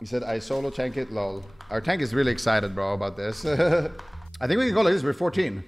He said, I solo tank it, lol. Our tank is really excited, bro, about this. I think we can go like this. We're 14.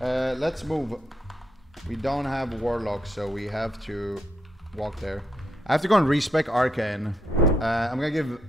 Uh, let's move. We don't have Warlock, so we have to walk there. I have to go and respec Arcane. Uh, I'm gonna give...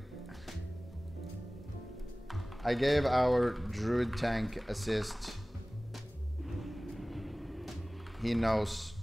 I gave our Druid tank assist. He knows.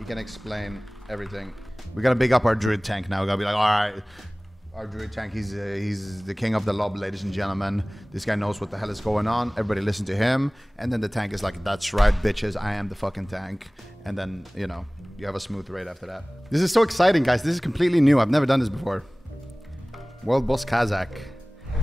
He can explain everything. We gotta big up our Druid tank now. We gotta be like, alright. Our Druid tank, he's, uh, he's the king of the lob, ladies and gentlemen. This guy knows what the hell is going on. Everybody listen to him. And then the tank is like, that's right, bitches. I am the fucking tank. And then, you know, you have a smooth raid after that. This is so exciting, guys. This is completely new. I've never done this before. World Boss Kazzak.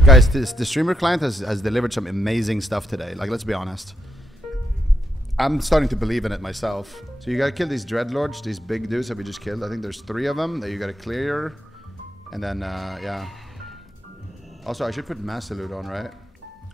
Guys, this, the streamer client has, has delivered some amazing stuff today. Like, let's be honest. I'm starting to believe in it myself. So you gotta kill these dreadlords, these big dudes that we just killed. I think there's three of them that you gotta clear. And then, uh, yeah. Also, I should put Loot on, right?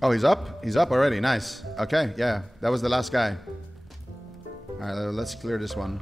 Oh, he's up? He's up already. Nice. Okay, yeah. That was the last guy. Alright, let's clear this one.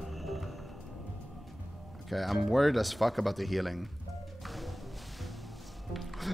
Okay, I'm worried as fuck about the healing.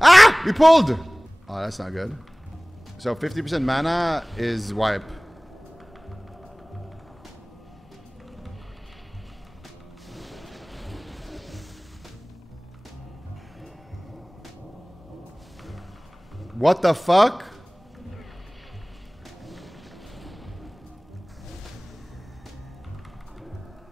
Ah! We pulled! Oh, that's not good. So 50% mana is wipe. What the fuck?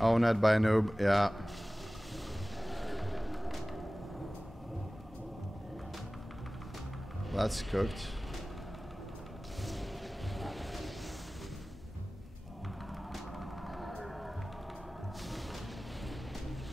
Owned by a noob, yeah. That's cooked.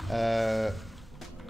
Uh,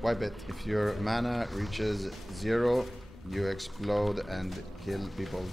wipe it. If your mana reaches zero, you explode and kill people.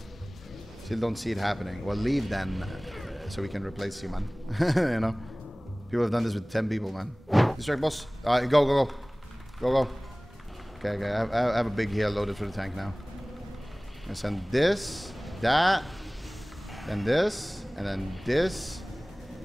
Still don't see it happening. Well, leave then, uh, so we can replace you, man. you know? People have done this with 10 people, man. Distract boss. Uh, go, go, go. Go, go. Okay, okay. I have, I have a big heal loaded for the tank now. I send this, that, then this, and then this.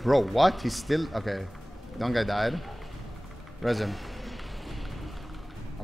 Bro, what? He's still... Okay. One guy died. Res him.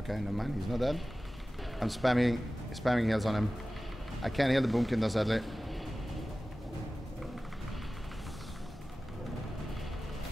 Okay, no man, He's not dead. I'm spamming spamming heals on him. I can't heal the boomkin though, sadly.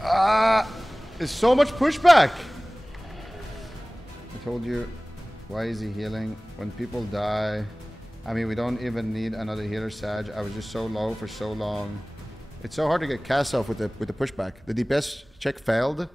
Ah! There's so much pushback! I told you, why is he healing? When people die... I mean, we don't even need another healer, Sag. I was just so low for so long. It's so hard to get cast off with the with the pushback. The DPS check failed.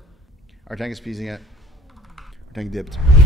Our tank is piecing it. Tank.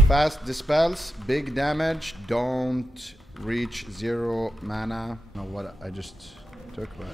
Fast dispels, big damage, don't reach zero mana. What I just took, but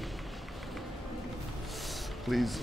please.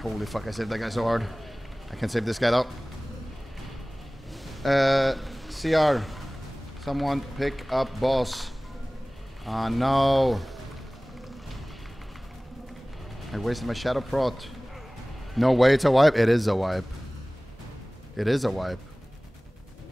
Holy fuck! I saved that guy so hard. I can save this guy though. Uh, CR. Someone pick up boss. Ah, uh, no. I wasted my shadow prot. No way it's a wipe. It is a wipe. It is a wipe.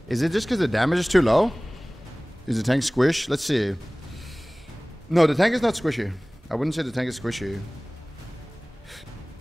Is it just because the damage is too low? Is the tank squish? Let's see. No, the tank is not squishy. I wouldn't say the tank is squishy.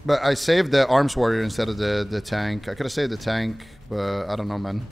But I saved the arms warrior instead of the, the tank. I could have saved the tank, but I don't know, man.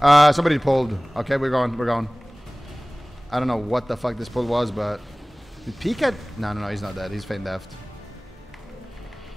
Uh, somebody pulled. Okay, we're going. We're going. I don't know what the fuck this pull was, but... Did Pika... No, no, no, he's not dead. He's faint left.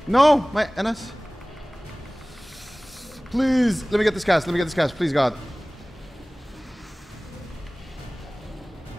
No! My... NS. Please! Let me get this cast. Let me get this cast. Please, God.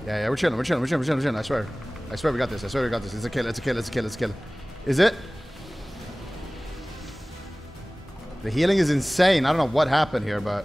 Yeah, yeah, we're chilling. We're chilling. We're chilling. We're chilling. We're chilling. I swear. I swear we got this. I swear we got this. It's a kill. It's a kill. It's a kill. It's a kill. Is it? The healing is insane. I don't know what happened here, but...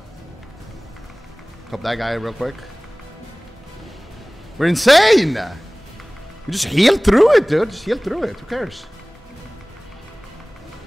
Top that guy real quick. We're insane! We just heal through it, dude. Just heal through it. Who cares?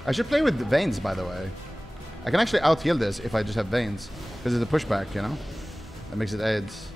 I should play with veins, by the way. I can actually out-heal this if I just have veins. Because of the pushback, you know? That makes it AIDS.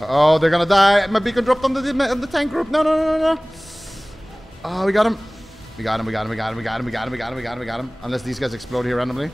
Uh oh, they're gonna die. My beacon dropped on the, on the tank group. No, no, no, no, no. Oh, we got him. We got him, we got him, we got him, we got him, we got him, we got him, we got him, we got him. Unless these guys explode here randomly.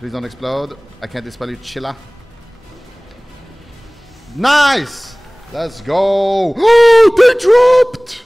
Please don't explode. I can't dispel you, chilla. Nice! Let's go. Oh, they dropped!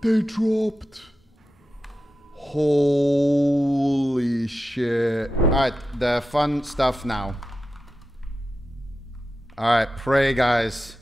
They dropped. Holy shit. Alright, the fun stuff now. Alright, pray guys.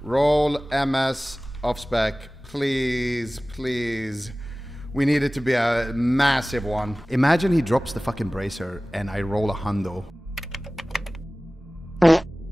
Roll MS off spec. Please, please. We need it to be a massive one. Imagine he drops the fucking bracer and I roll a hundo.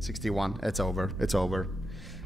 61. It's over. It's over.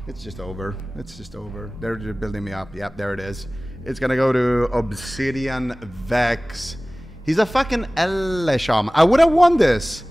It's just over. It's just over. They're just building me up. Yep, there it is. It's gonna go to Obsidian Vex. He's a fucking Elisham. I would have won this.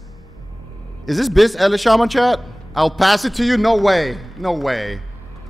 Is this Biz Elisham chat? I'll pass it to you. No way. No way.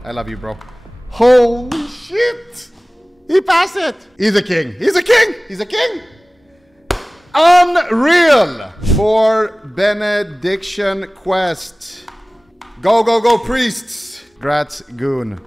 I love you, bro. Holy shit. He passed it. He's a king. He's a king. He's a king. Unreal for benediction quest. Go, go, go, priests. Grats, goon.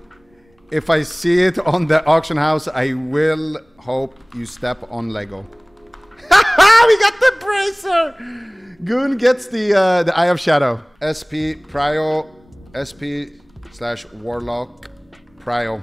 If I see it on the auction house, I will hope you step on Lego. we got the bracer. Goon gets the uh, the Eye of Shadow. SP Prio SP slash Warlock Prio.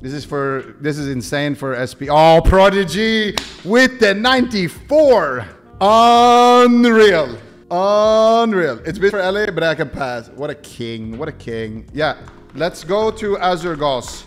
This is for this is insane for SP. Oh, Prodigy with the 94. Unreal. Unreal. It's been for LA, but I can pass. What a king. What a king. Yeah. Let's go to Azuregos.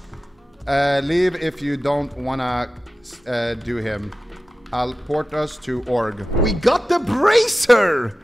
Uh, leave if you don't wanna uh, do him. I'll port us to org. We got the bracer!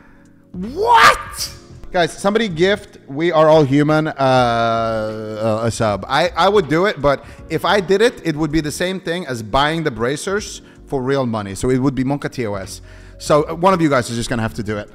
What? Guys, somebody gift We Are All Human uh, a sub. I, I would do it, but if I did it, it would be the same thing as buying the bracers for real money. So it would be Monka TOS. So uh, one of you guys is just gonna have to do it.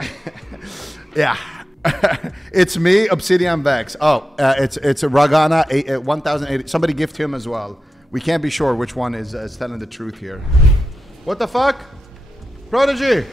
yeah. it's me, Obsidian Vex. Oh, uh, it's it's a Ragana eight, uh, 1080. Somebody gift him as well. We can't be sure which one is, uh, is telling the truth here. What the fuck? Prodigy!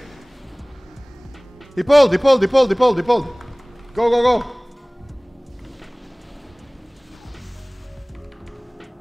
He pulled, he pulled, he pulled, he pulled, he pulled. Go, go, go.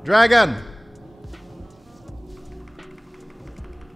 Dragon!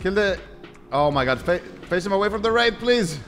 Kill the... Oh my god, Fa face him away from the raid, please!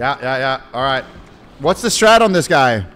Yeah, yeah, yeah. Alright. What's the strat on this guy?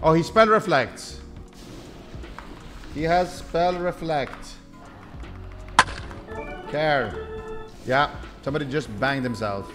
Oh, he spell reflects. He has spell reflect. Care. Yeah, somebody just banged himself.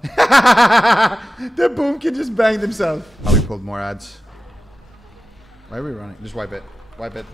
the boomkin just banged himself. Oh, we pulled more ads. Why are we running? Just wipe it. Wipe it.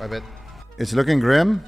Wipe it. It's looking grim.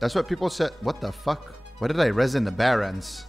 That's what people said. What the fuck? What did I resin the barons?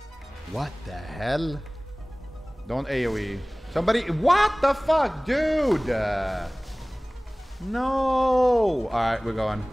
What the hell? Don't AoE. Somebody, what the fuck, dude? Uh, no. All right, we're going.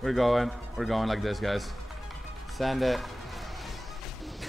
We're going. We're going like this, guys. Send it.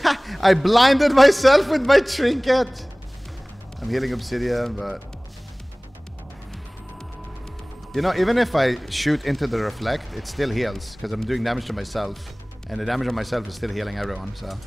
I blinded myself with my trinket. I'm healing obsidian, but... You know, even if I shoot into the reflect, it still heals. Because I'm doing damage to myself. And the damage on myself is still healing everyone, so...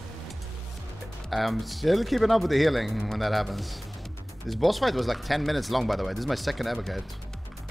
Um, I'm still keeping up with the healing when that happens. This boss fight was like 10 minutes long, by the way. This is my second Evocate.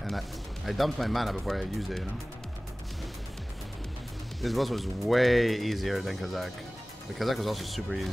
And I, I dumped my mana before I used it, you know? This boss was way easier than Kazzak. The Kazzak was also super easy.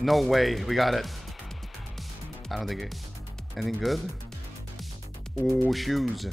No way, we got it. I don't think it. Anything good? Oh, shoes.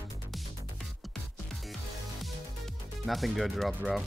Nothing good dropped, bro.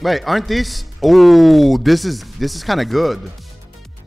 Wait, aren't these? Oh, this is this is kind of good.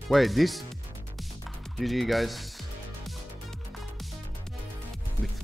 Wait, these. GG, guys.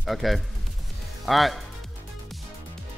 Okay. All right.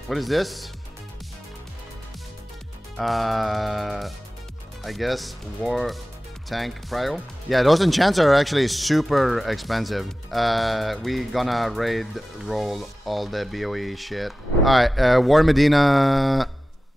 What is this? Uh, I guess war tank prio. Yeah, those enchants are actually super expensive. Uh, we gonna raid roll all the BOE shit. All right, uh, War Medina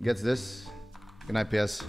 gets this. Good night, PS.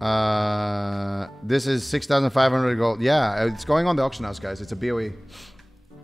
Uh, this is 6,500 gold. Yeah, it's going on the auction house, guys. It's a BOE.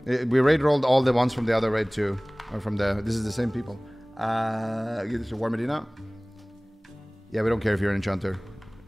It, we raid rolled all the ones from the other raid too. Or from the, this is the same people. Uh, this is War Medina. Yeah, we don't care if you're an enchanter.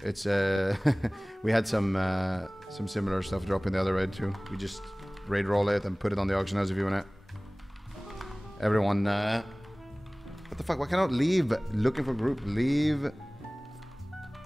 It's, uh, we had some, uh, some similar stuff drop in the other raid too. We just raid roll it and put it on the auction house if you want it. Everyone, uh, What the fuck? Why cannot leave? Looking for group. Leave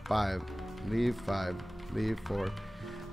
five. Leave five. Leave four.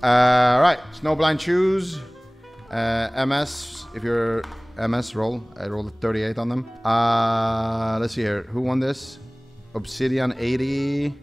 Uh, right. Snowblind shoes. Uh, MS. If you're MS, roll. I rolled a 38 on them. Uh, let's see here. Who won this? Obsidian 80.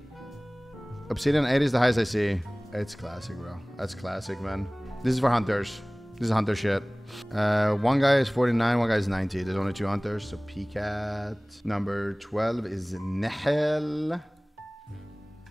Obsidian 80 is the highest I see. It's classic, bro. That's classic, man. This is for hunters. This is hunter shit. Uh, one guy is 49, one guy is 90. There's only two hunters. So PCAT. Number 12 is Nehel.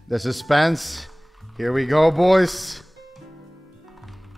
The suspense. Here we go, boys.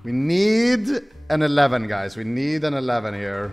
We need an 11, guys. We need an 11 here.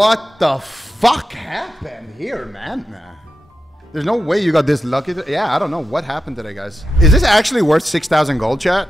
What the fuck happened here, man? Nah. There's no way you got this lucky. Yeah, I don't know what happened today, guys. Is this actually worth 6,000 gold, chat?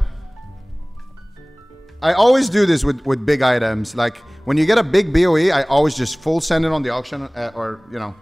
I always do this with, with big items. Like, when you get a big BOE, I always just full send it on the auction, uh, or, you know,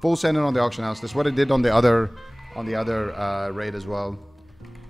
full send it on the auction house. That's what I did on the other, on the other uh, raid as well.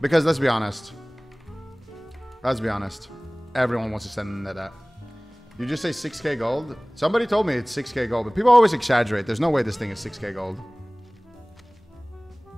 Because let's be honest. Let's be honest. Everyone wants to send that. You just say 6k gold? Somebody told me it's 6k gold, but people always exaggerate. There's no way this thing is 6k gold.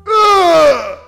Ugh!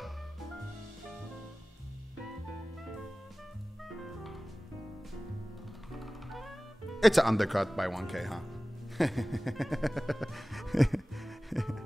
It's an undercut by 1k, huh?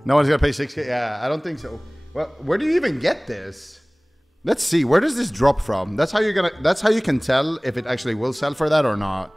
no one's gonna pay 6k? Yeah, I don't think so. Well, where do you even get this? Let's see. Where does this drop from? That's how you're gonna. That's how you can tell if it actually will sell for that or not.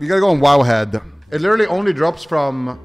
You gotta go on Wowhead. It literally only drops from.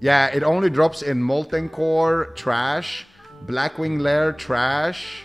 Yeah, it only drops in Molten Core trash, Blackwing Lair trash,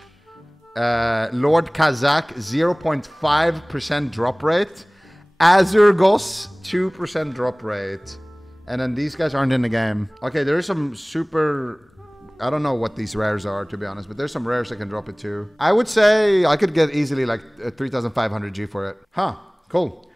uh, Lord Kazzak, 0.5% drop rate, Azuregos 2% drop rate, and then these guys aren't in the game. Okay, there's some super I don't know what these rares are, to be honest, but there's some rares that can drop it too. I would say I could get easily like 3,500 G for it. Huh, cool.